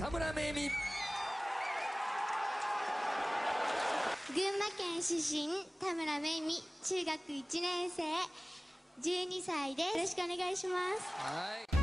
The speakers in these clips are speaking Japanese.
田村めいみ。群馬県出身田村めいみ中学1年生12歳です。よろしくお願いします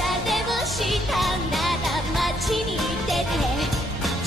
をしたなら街に出て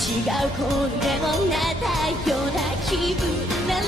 違う子でもなったような気分なら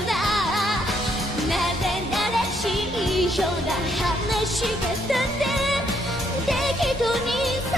なれなれしいような話が出て適当に騒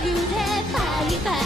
ぐでバイバイ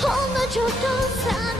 ほんのちょっと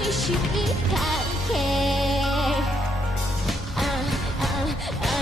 寂しい関係ああ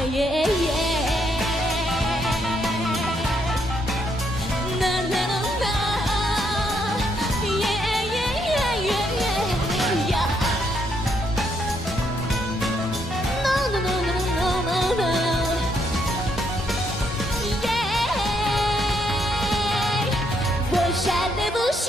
あいえ。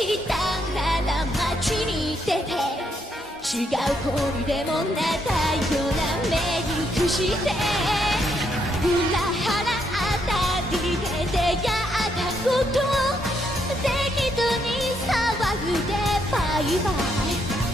したなら街に出て違う子にでもなったようなメイクして裏腹あたりで出会ったこと適当に騒ぐでバイバイ。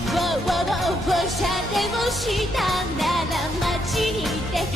ウォーウォーウォーおしゃれをしたなら街に出て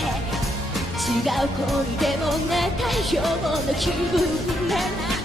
違う子にでもなったような気分なら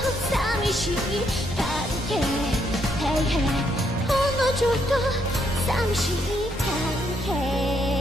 寂しい関係。Hey hey ほんのちょっと寂しい関係。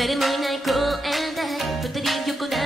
誰もいない公園で二人横並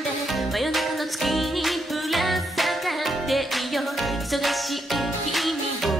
んで真夜中の月にぶら下がっていよう。忙しい君を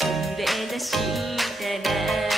連れ出したね。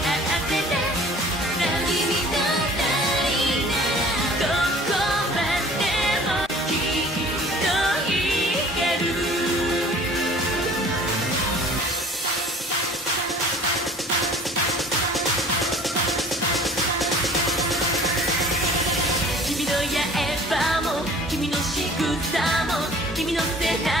さも君の世界